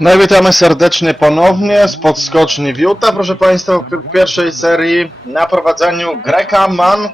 No i witamy serdecznie ponownie z podskoczni Wiuta, proszę Państwa, w pierwszej serii na prowadzeniu Greka Mann,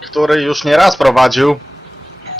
który już nie raz prowadził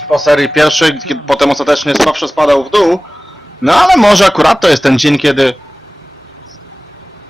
po serii pierwszej, kiedy potem ostatecznie słabsze spadał w dół. No ale może akurat to jest ten dzień, kiedy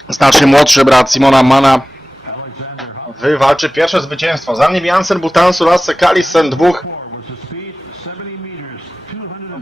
znacznie młodszy brat Simona Mana wywalczy pierwsze zwycięstwo. Za nim Jansen, Butansu, Lasse, Kalisen, dwóch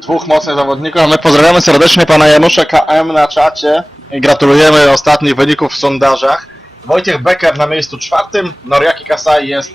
dwóch mocnych zawodników. My pozdrawiamy serdecznie pana Janusza KM na czacie i gratulujemy ostatnich wyników w sondażach. Wojciech Becker na miejscu czwartym, Noriaki Kasai jest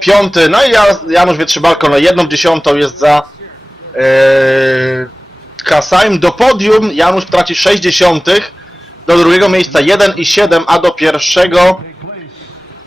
piąty, no i Ja- Janusz Wietrzybalko na jedną dziesiątą jest za yy, Kasaim. Do podium Janusz traci 6 dziesiątych, do drugiego miejsca 1 i 7, a do pierwszego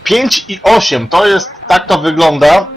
5 i 8. To jest, tak to wygląda.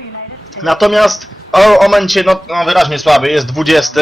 Natomiast o, o momencie no, no, wyraźnie słaby, jest 20,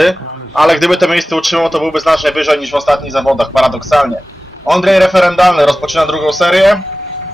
ale gdyby to miejsce utrzymał, to byłby znacznie wyżej niż w ostatnich zawodach, paradoksalnie. Andrzej Referendalny rozpoczyna drugą serię.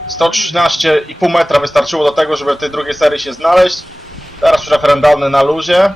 113,5 metra wystarczyło do tego, żeby w tej drugiej serii się znaleźć. Teraz już referendalny na luzie.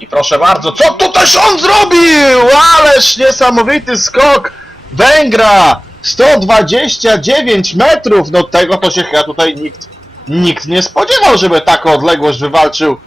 I proszę bardzo, co tu też on zrobił? Ależ niesamowity skok Węgra! 129 metrów! No tego to się chyba tutaj nikt, nikt nie spodziewał, żeby taką odległość wywalczył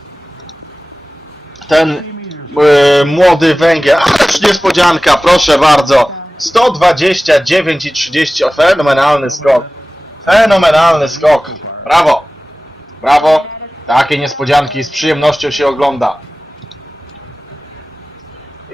ten e, młody Węgier. Ależ niespodzianka, proszę bardzo. 129 i 30, fenomenalny skok. Fenomenalny skok. Brawo. Brawo. Takie niespodzianki z przyjemnością się ogląda.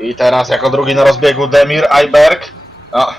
I teraz jako drugi na rozbiegu Demir Eiberg. No,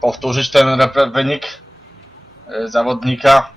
powtórzyć ten wynik y, zawodnika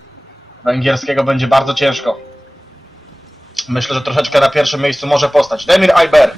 węgierskiego będzie bardzo ciężko. Myślę, że troszeczkę na pierwszym miejscu może postać. Demir Eiberg.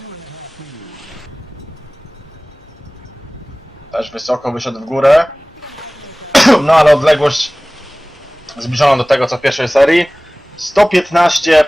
Też wysoko wyszedł w górę. No ale odległość zbliżona do tego co w pierwszej serii. 115,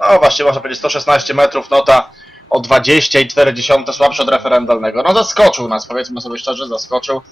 no właśnie można powiedzieć 116 metrów, nota o 20,4 słabszy od referendalnego. No zaskoczył nas, powiedzmy sobie szczerze, zaskoczył.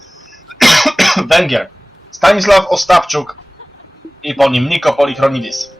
Węgier. Stanisław Ostapczuk i po nim Niko Polichronidis.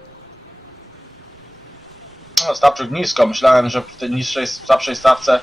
No, Ostapczuk nisko, myślałem, że w tej niższej, słabszej stawce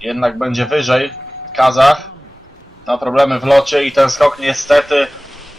jednak będzie wyżej. Kazach ma problemy w locie i ten skok niestety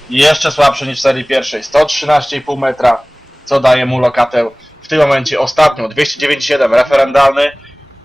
jeszcze słabszy niż w serii pierwszej. 113,5 metra, co daje mu lokatę w tym momencie ostatnią. 297 referendalny,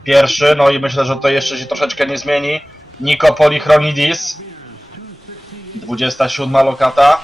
pierwszy, no i myślę, że to jeszcze się troszeczkę nie zmieni. Niko Polichronidis, 27 lokata.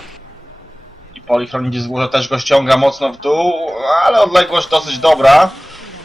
Z górze też go ściąga mocno w dół, ale odległość dosyć dobra.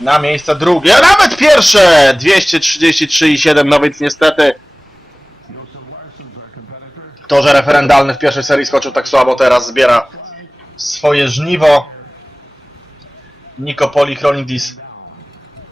Na miejsce drugie, a nawet pierwsze! 233,7, no więc niestety to, że referendalny w pierwszej serii skoczył tak słabo, teraz zbiera swoje żniwo. Niko Polichronidis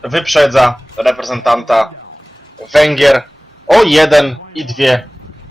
wyprzedza reprezentanta Węgier o 1 i 2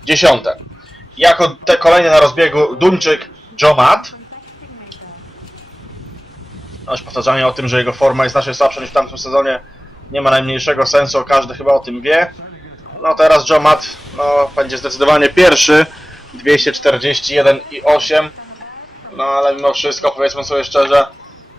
dziesiąte. Jako te kolejne na rozbiegu Duńczyk Jomat. Aż powtarzanie o tym, że jego forma jest znacznie słabsza niż w tamtym sezonie nie ma najmniejszego sensu, każdy chyba o tym wie. No teraz Jomat no, będzie zdecydowanie pierwszy. 241 i 8. No ale mimo wszystko powiedzmy sobie szczerze,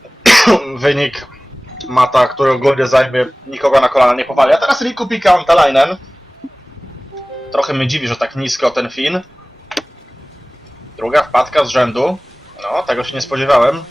wynik Mata, który ogólnie zajmie nikogo na kolana nie powali. A teraz Riku Pikantalainen. Trochę mnie dziwi, że tak nisko ten Fin. Druga wpadka z rzędu. No, tego się nie spodziewałem.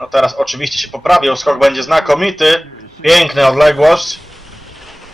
No teraz oczywiście się poprawił, skok będzie znakomity. Piękna odległość.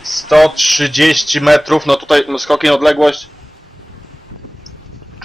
130 metrów, no tutaj no, skoki na odległość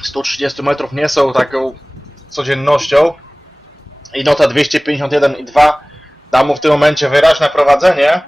130 metrów nie są taką codziennością. I nota 251 i 2 da mu w tym momencie wyraźne prowadzenie.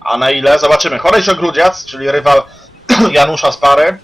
A na ile? Zobaczymy. Chorej Grudziac, czyli rywal Janusza z pary.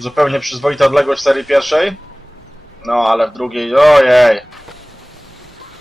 Zupełnie przyzwoita odległość serii pierwszej. No, ale w drugiej, ojej.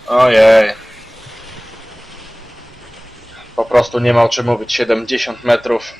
Ojej. Po prostu nie ma o czym mówić. 70 metrów.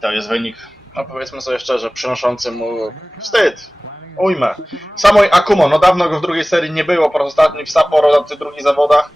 To jest wynik, no powiedzmy sobie szczerze, przynoszący mu wstyd. Ujmę. Samoj Akumo, no dawno go w drugiej serii nie było, po raz ostatni w Sapporo na tych drugich zawodach.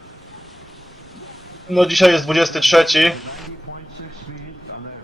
No dzisiaj jest 23.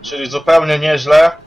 Czyli zupełnie nieźle.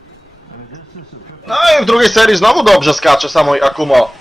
No i w drugiej serii znowu dobrze skacze Samoj Akumo.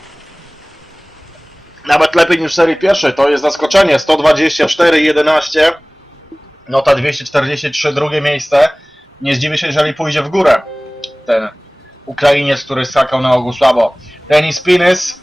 Nawet lepiej niż w serii pierwszej, to jest zaskoczenie. 124-11, nota 243, drugie miejsce. Nie zdziwię się, jeżeli pójdzie w górę ten Ukrainiec, który skakał na ogół słabo. Denis Pinis,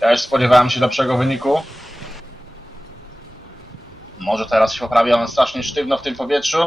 też spodziewałem się lepszego wyniku. Może teraz się poprawi, on strasznie sztywno w tym powietrzu.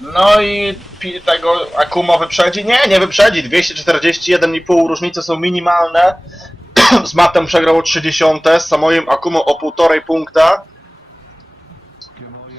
No i tego Akumo wyprzedzi? Nie, nie wyprzedzi. 241,5 różnice są minimalne. Z Matem przegrał o 30, z Samojem Akumo o 1,5 punkta.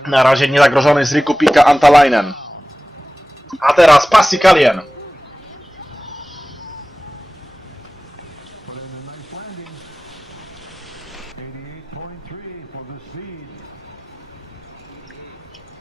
Na razie niezagrożony jest Riku Pika Antalainen. A teraz Pasi Kalien.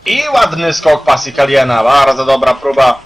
I ładny skok Pasi Kaliena. Bardzo dobra próba.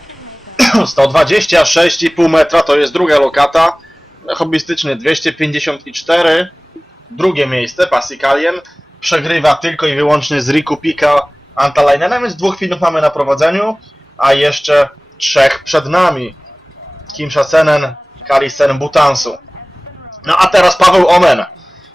126,5 metra to jest druga lokata. Hobbystycznie 254. Drugie miejsce Pasi Kalien. Przegrywa tylko i wyłącznie z Riku Pika Antalainena, więc dwóch filmów mamy na prowadzeniu, a jeszcze trzech przed nami. Kim Senen, Karisen Butansu. No a teraz Paweł Omen.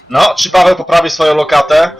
No, czy Paweł poprawi swoją lokatę?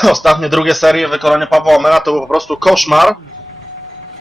Ostatnie drugie serie w wykonaniu Pawła Omena to był po prostu koszmar,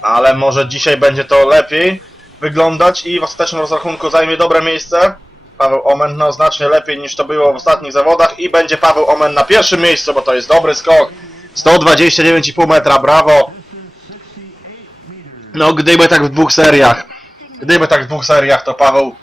ale może dzisiaj będzie to lepiej wyglądać i w ostatecznym rozrachunku zajmie dobre miejsce. Paweł Omen no znacznie lepiej niż to było w ostatnich zawodach i będzie Paweł Omen na pierwszym miejscu, bo to jest dobry skok. 129,5 metra, brawo. No gdyby tak w dwóch seriach, gdyby tak w dwóch seriach, to Paweł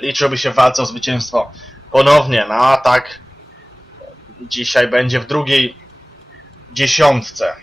liczyłby się w walce o zwycięstwo ponownie, no a tak dzisiaj będzie w drugiej dziesiątce.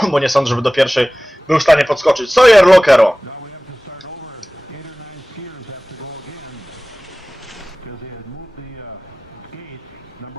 Bo nie sądzę, żeby do pierwszej był w stanie podskoczyć. Sawyer. Number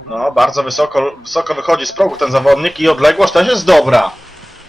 No, bardzo wysoko, wysoko wychodzi z progu ten zawodnik i odległość też jest dobra.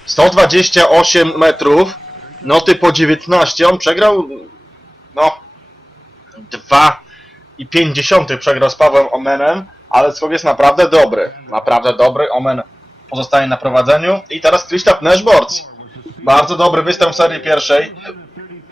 128 metrów, noty po 19, on przegrał, no, 2,5 przegrał z Pawłem Omenem, ale skok jest naprawdę dobry, naprawdę dobry, Omen pozostaje na prowadzeniu i teraz Krzysztof Nashbords. Bardzo dobry występ w serii pierwszej,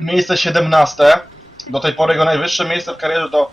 miejsce 17, do tej pory jego najwyższe miejsce w karierze to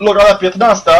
Logana 15,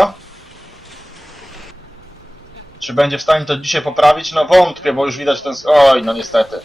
czy będzie w stanie to dzisiaj poprawić? No wątpię, bo już widać ten... Oj, no niestety.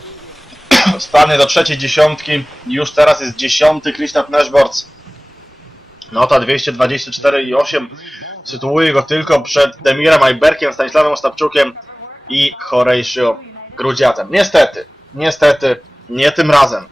Spadnie do trzeciej dziesiątki. Już teraz jest dziesiąty Krzysztof Nashbords. Nota 224,8 sytuuje go tylko przed Demirem Ajberkiem, Stanisławem Ostapczukiem i Horatio Grudziatem. Niestety, niestety, nie tym razem.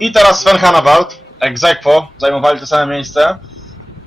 I teraz Sven Hannawald, Exequo, zajmowali to same miejsce.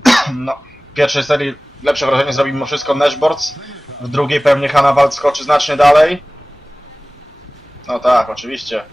No, w pierwszej serii lepsze wrażenie zrobi mimo wszystko Nashboards. W drugiej pewnie Hannawald skoczy znacznie dalej. No tak, oczywiście.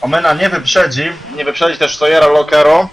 Omena nie wyprzedzi, nie wyprzedzi też Stojera Lokero.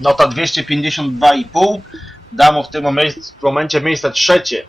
Nota 252,5. Da mu w tym momencie, miejsce trzecie.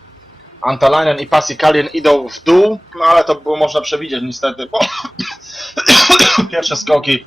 Antalainen i Pasi Kalien idą w dół, no ale to było można przewidzieć niestety, bo pierwsze skoki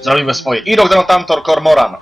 zrobiły swoje. I Rogdan Tantor Cormoran.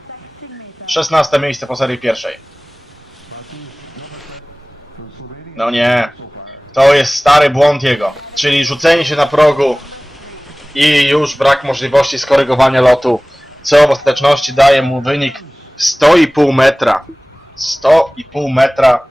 16 miejsce po serii pierwszej. No nie, to jest stary błąd jego. Czyli rzucenie się na progu i już brak możliwości skorygowania lotu, co w ostateczności daje mu wynik 100,5 metra. 100,5 metra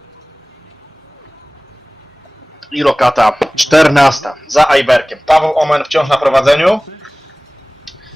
i lokata 14 za Ajberkiem. Paweł Omen wciąż na prowadzeniu.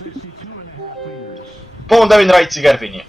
62 and a half meters. Połądewin Rajci Gerwini.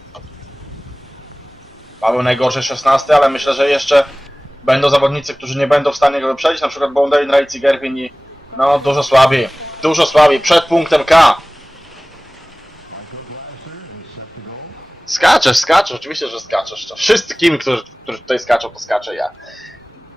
Paweł najgorszy 16, ale myślę, że jeszcze będą zawodnicy, którzy nie będą w stanie go wyprzedzić, na przykład Bołdewin Rajci Gerwini. No, dużo słabiej. Dużo słabiej. Przed punktem K. Skaczesz, skaczesz, oczywiście, że skaczesz. Wszystkim, którzy, którzy tutaj skaczą, to skaczę ja.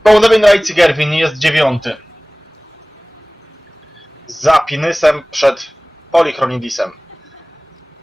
Połądewin Rajci Gerwini jest dziewiąty. Za Pinysem przed Polichronidisem.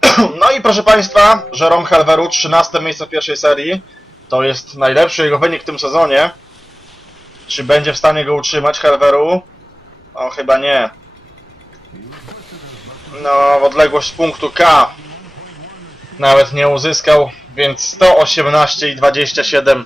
No i proszę Państwa, Jerome Helveru, 13 miejsce w pierwszej serii. To jest najlepszy jego wynik w tym sezonie. Czy będzie w stanie go utrzymać Helveru? O, chyba nie. No, w odległość punktu K nawet nie uzyskał, więc 118 i 27.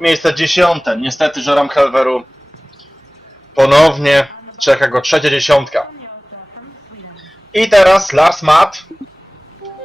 Miejsce dziesiąte. Niestety Jerome Helveru ponownie czeka go trzecia dziesiątka. I teraz Lars Matt,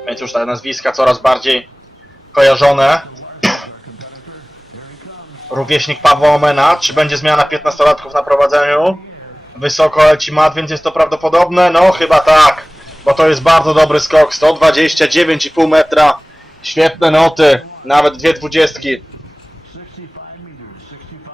więc już te nazwiska coraz bardziej kojarzone. Rówieśnik Pawła Omena. Czy będzie zmiana 15-latków na prowadzeniu? Wysoko leci mat, więc jest to prawdopodobne? No, chyba tak. Bo to jest bardzo dobry skok. 129,5 metra. Świetne noty. Nawet dwie dwudziestki. 65 meters, 65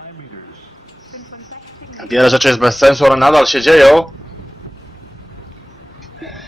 meters. Wiele rzeczy jest bez sensu, ale nadal się dzieją.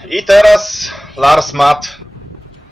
I teraz Lars Matt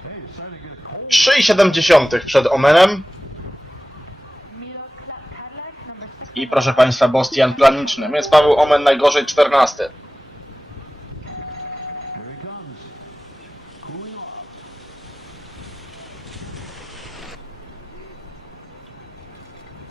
Hey, it's starting to get cold. 3,7 przed Omenem. I proszę Państwa, Bostian planiczny. Więc Paweł Omen najgorzej 14.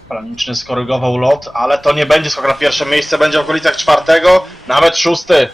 Planiczny skorygował lot, ale to nie będzie skok na pierwsze miejsce, będzie w okolicach czwartego, nawet szósty.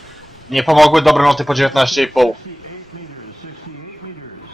Nie pomogły dobre noty po 19,5. 68 meters, 68 meters.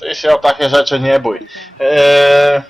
Ty się o takie rzeczy nie bój. Eee,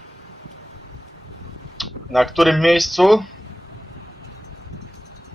na którym miejscu?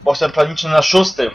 Bosen planiczny na szóstym.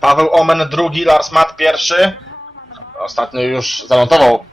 Paweł Omen drugi, Lars Matt pierwszy. Ostatnio już zanotował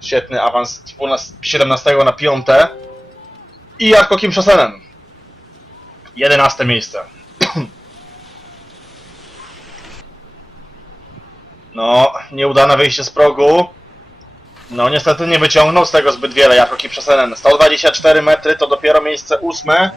świetny awans z 12 17 na 5. I Jarko Kim Szosenem. 11 miejsce. No, nieudane wyjście z progu. No niestety nie wyciągnął z tego zbyt wiele jako Kipszosen. 124 metry to dopiero miejsce ósme.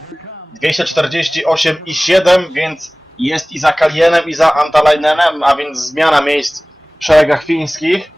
248 i 7, więc jest i za Kalienem i za Antalainenem, a więc zmiana miejsc w szeregach fińskich.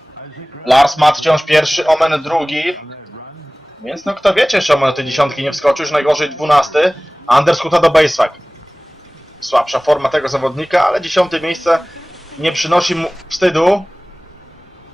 Lars Matt wciąż pierwszy, Omen drugi. Więc no kto wiecie, czy Omen do tej dziesiątki nie wskoczył, już najgorzej 12. Anders Huta do Basefuck. Słabsza forma tego zawodnika, ale dziesiąte miejsce nie przynosi mu wstydu.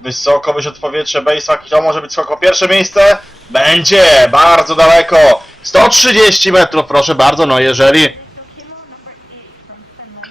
Wysoko wyszedł w powietrze Basefuck i to może być skok o pierwsze miejsce. Będzie! Bardzo daleko! 130 metrów, proszę bardzo, no jeżeli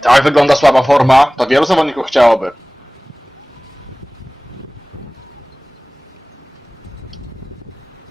tak wygląda słaba forma, to wielu zawodników chciałoby.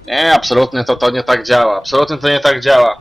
Nie, absolutnie to, to nie tak działa. Absolutnie to nie tak działa.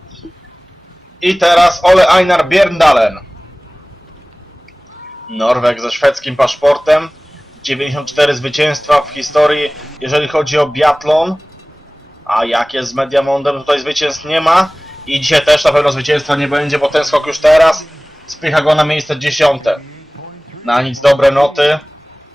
I teraz Ole Einar Bjerndalen. Norweg ze szwedzkim paszportem. 94 zwycięstwa w historii, jeżeli chodzi o biatlon. A jak jest z Mediamondem, tutaj zwycięstw nie ma. I dzisiaj też na pewno zwycięstwa nie będzie, bo ten skok już teraz spycha go na miejsce dziesiąte. Na nic dobre noty.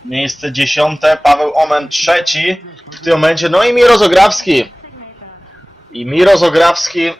Miejsce dziesiąte, Paweł Omen trzeci tym momencie. No i Miro Zograwski. I Miro Zograwski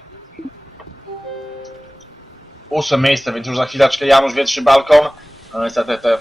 ósme miejsce, więc już za chwileczkę Janusz Wietrzy Balkon. No niestety te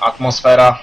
atmosfera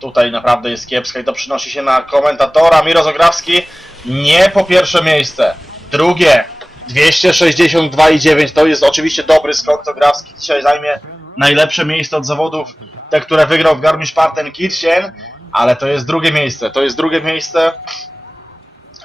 tutaj naprawdę jest kiepska i to przynosi się na komentatora. Miro Zograwski nie po pierwsze miejsce. Drugie 262,9 to jest oczywiście dobry skok. Zograwski dzisiaj zajmie najlepsze miejsce od zawodów, te, które wygrał w Garmisch-Partenkirchen, Kirchen, ale to jest drugie miejsce. To jest drugie miejsce.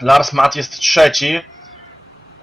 Lars Matt jest trzeci.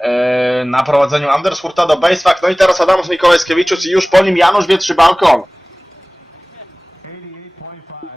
Eee, na prowadzeniu Anders Hurtado Basefuck, no i teraz Adamus Nikolajskiewicz i już po nim Janusz Wietrzy Balkon. 88.5.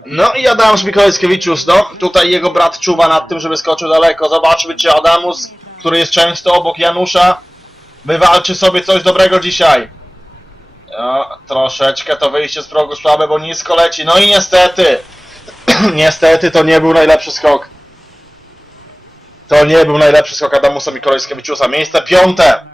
No i Adamus Mikołajskiewicz, no tutaj jego brat czuwa nad tym, żeby skoczył daleko. Zobaczmy, czy Adamus, który jest często obok Janusza, wywalczy sobie coś dobrego dzisiaj. No, troszeczkę to wyjście z progu słabe, bo nisko leci. No i niestety, niestety to nie był najlepszy skok. To nie był najlepszy skok Adamusa Mikołajskiewiczusa. Miejsce piąte.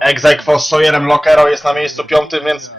Egzekwo z Sawyerem Lokero jest na miejscu piątym, więc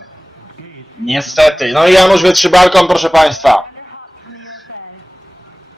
niestety. No i Janusz Wietrzy Balkon, proszę Państwa.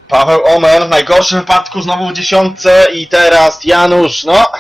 Paweł Omen w najgorszym wypadku znowu w dziesiątce i teraz Janusz, no.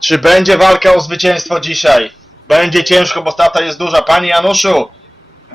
Czy będzie walka o zwycięstwo dzisiaj? Będzie ciężko, bo strata jest duża. Panie Januszu,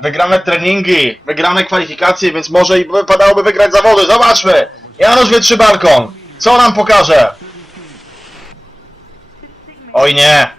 wygrane treningi, wygrane kwalifikacje, więc może i wypadałoby wygrać zawody. Zobaczmy! Janusz Wietrzy Balkon, co nam pokaże? Oj nie.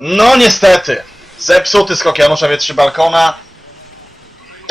No niestety. Zepsuty skok Janusza Wietrzy Balkona.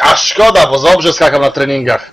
A szkoda, bo dobrze skakał na treningach.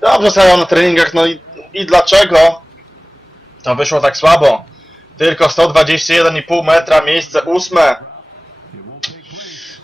Dobrze skakał na treningach, no i, i dlaczego to wyszło tak słabo? Tylko 121,5 metra, miejsce ósme.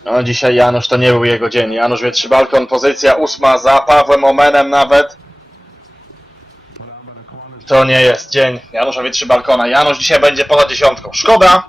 No dzisiaj Janusz to nie był jego dzień. Janusz Wietrzy Balkon, pozycja ósma za Pawłem Omenem nawet. To nie jest dzień Janusza Wietrzy Balkona. Janusz dzisiaj będzie poza dziesiątką. Szkoda,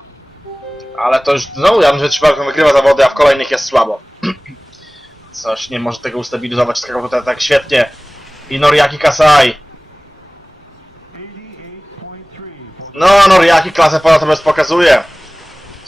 ale to już znowu Janusz Wietrzy Balkon wygrywa zawody, a w kolejnych jest słabo. Coś nie może tego ustabilizować, skakał tutaj tak świetnie. I Noriaki Kasai. 88.3. No, Noriaki klasę ponad pokazuje.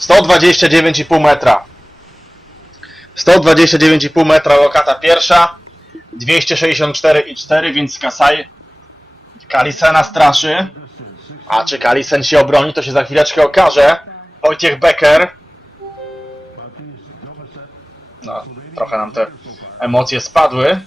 129,5 metra. 129,5 metra lokata pierwsza. 264,4, więc Kasai Kalisena straszy. A czy Kalisen się obroni, to się za chwileczkę okaże. Wojciech Becker. No, trochę nam te emocje spadły.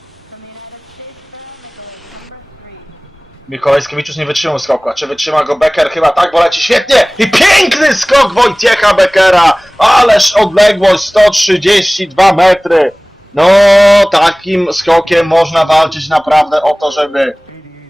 Mikołajskiewicz nie wytrzymał skoku, a czy wytrzyma go Becker? Chyba tak, bo leci świetnie! I piękny skok Wojciecha Beckera! Ależ odległość 132 metry! No, takim skokiem można walczyć naprawdę o to, żeby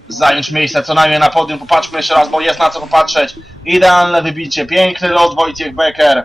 zająć miejsce co najmniej na podium. Popatrzmy jeszcze raz, bo jest na co popatrzeć. Idealne wybicie, piękny lot Wojciech Becker.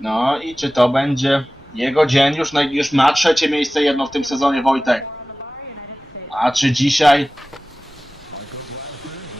No i czy to będzie jego dzień? Już, już ma trzecie miejsce jedno w tym sezonie Wojtek. A czy dzisiaj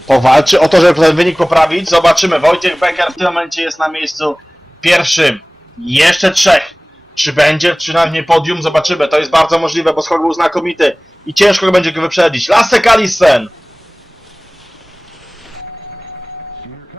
powalczy o to, żeby ten wynik poprawić? Zobaczymy. Wojciech Becker w tym momencie jest na miejscu pierwszym. Jeszcze trzech. Czy będzie przynajmniej podium? Zobaczymy. To jest bardzo możliwe, bo skok był znakomity. I ciężko będzie go wyprzedzić. Lasse Kalisen!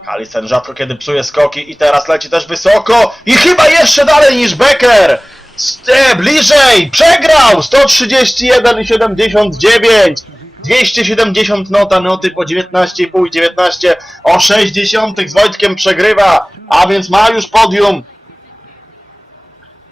Kalisen rzadko kiedy psuje skoki i teraz leci też wysoko i chyba jeszcze dalej niż Becker! Ste, bliżej! Przegrał! 131,79! 270 nota noty po 19,5 i 19 o 60 z Wojtkiem przegrywa, a więc ma już podium.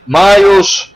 Ma już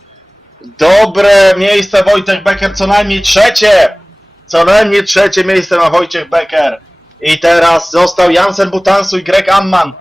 dobre miejsce Wojtek Becker, co najmniej trzecie. Co najmniej trzecie miejsce ma Wojciech Becker. I teraz został Jansen Butansu i Greg Amman.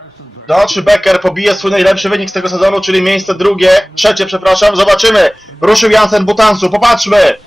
No, czy Becker pobije swój najlepszy wynik z tego sezonu, czyli miejsce drugie, trzecie, przepraszam, zobaczymy. Ruszył Jansen Butansu, popatrzmy.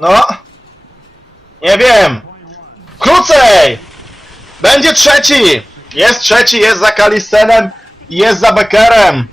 No. Nie wiem. Krócej! Będzie trzeci! Jest trzeci, jest za Kalisenem i jest za Beckerem.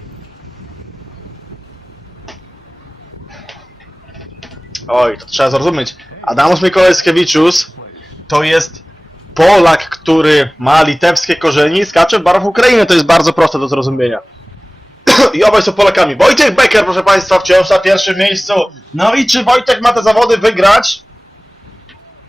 Oj, to trzeba zrozumieć. Adamus Mikołajskiewiczus to jest Polak, który ma litewskie korzenie skacze w barwach Ukrainy. To jest bardzo proste do zrozumienia. I obaj są Polakami. Wojtek Becker, proszę Państwa, wciąż na pierwszym miejscu. No i czy Wojtek ma te zawody wygrać?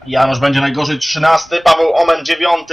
Janusz będzie najgorzej 13, Paweł Omen 9.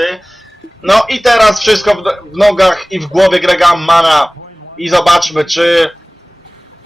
No i teraz wszystko w, nogach i w głowie Grega Ammana. I zobaczmy, czy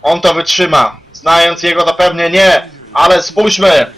on to wytrzyma. Znając jego, to pewnie nie. Ale spójrzmy.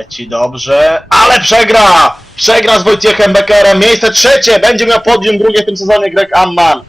Leci dobrze, ale przegra! Przegra z Wojciechem Beckerem. Miejsce trzecie. Będzie miał podium drugie w tym sezonie Greg Amman.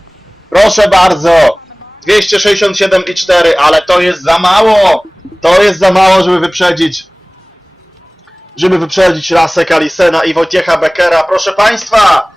Proszę bardzo. 267,4, ale to jest za mało. To jest za mało, żeby wyprzedzić żeby wyprzedzić rasę Kalisena i Wojciecha Beckera. Proszę Państwa,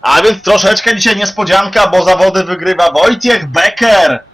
a więc troszeczkę dzisiaj niespodzianka, bo zawody wygrywa Wojciech Becker.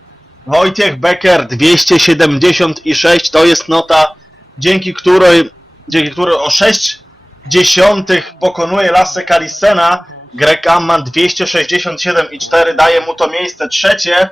Wojciech Becker 276 to jest nota, dzięki której, dzięki której o 6 dziesiątych pokonuje Lasse Kalisena. Greg Amman 267,4 daje mu to miejsce trzecie,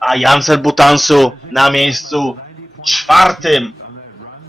a Janser Butansu na miejscu czwartym.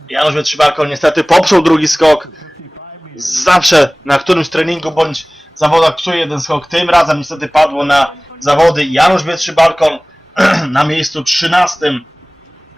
Janusz Wytrzybalko niestety popsuł drugi skok. Zawsze na którymś treningu bądź zawodach psuje jeden skok. Tym razem niestety padło na zawody Janusz Wytrzybalkon na miejscu 13.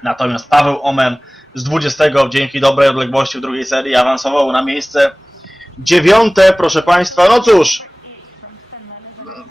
Natomiast Paweł Omen z 20 dzięki dobrej odległości w drugiej serii awansował na miejsce dziewiąte, proszę Państwa. No cóż,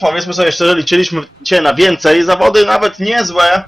powiedzmy sobie szczerze, liczyliśmy dzisiaj na więcej. Zawody nawet niezłe,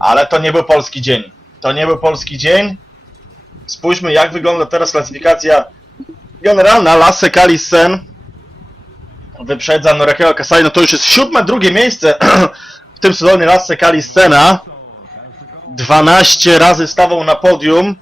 ale to nie był polski dzień. To nie był polski dzień. Spójrzmy, jak wygląda teraz klasyfikacja generalna. Lasse Kalisen wyprzedza Norekiego Kasai. No to już jest siódme, drugie miejsce w tym sezonie Lasse Kalisena. 12 razy stawał na podium.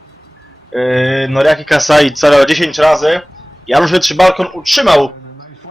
Yy, Noriaki Kasai całe 10 razy. Janusz Wytrzybalkon utrzymał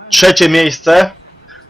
trzecie miejsce.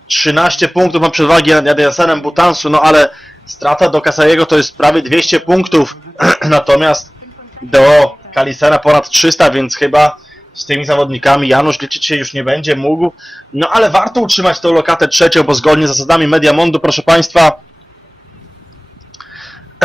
13 punktów ma przewagi nad Jansenem Butansu, no ale strata do Kasajego to jest prawie 200 punktów. Natomiast do Kalisena ponad 300, więc chyba z tymi zawodnikami Janusz liczyć się już nie będzie mógł. No ale warto utrzymać tą lokatę trzecią, bo zgodnie z zasadami Mediamondu, proszę Państwa,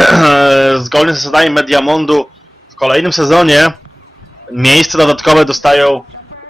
zgodnie z zasadami Mediamondu w kolejnym sezonie Miejsce dodatkowe dostają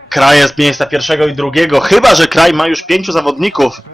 kraje z miejsca pierwszego i drugiego, chyba że kraj ma już pięciu zawodników yy,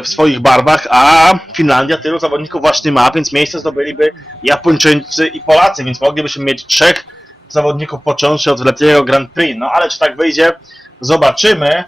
w swoich barwach, a Finlandia tylu zawodników właśnie ma, więc miejsce zdobyliby Japończycy i Polacy, więc moglibyśmy mieć trzech zawodników począwszy od letniego Grand Prix. No ale czy tak wyjdzie, zobaczymy.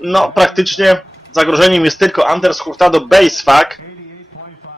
No praktycznie zagrożeniem jest tylko Anders Hurtado Basefak,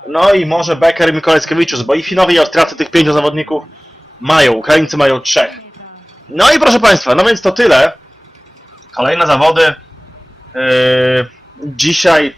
no i może Becker i Mikołajskiewicz, bo i Finowie i Austriacy tych pięciu zawodników mają, Ukraińcy mają trzech. No i proszę Państwa, no więc to tyle. Kolejne zawody. Yy, dzisiaj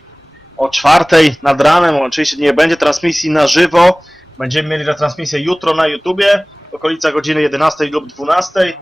o czwartej nad ranem, oczywiście nie będzie transmisji na żywo. Będziemy mieli retransmisję jutro na YouTubie, w okolicach godziny 11 lub 12.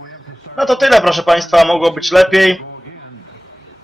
No to tyle, proszę Państwa, mogło być lepiej.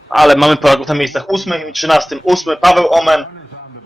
Ale mamy Polaków na miejscach 8 i 13. 8 Paweł Omen,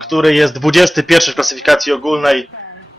który jest 21 w klasyfikacji ogólnej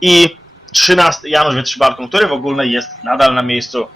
i 13 Janusz Wietrzybarką, który w ogólnej jest nadal na miejscu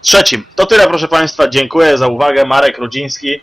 trzecim. To tyle, proszę Państwa. Dziękuję za uwagę. Marek Rodziński.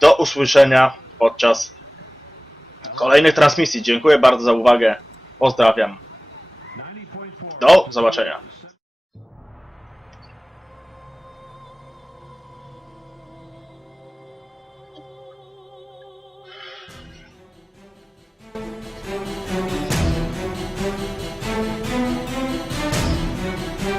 Do usłyszenia podczas kolejnych transmisji. Dziękuję bardzo za uwagę. Pozdrawiam. 90.4. Do zobaczenia.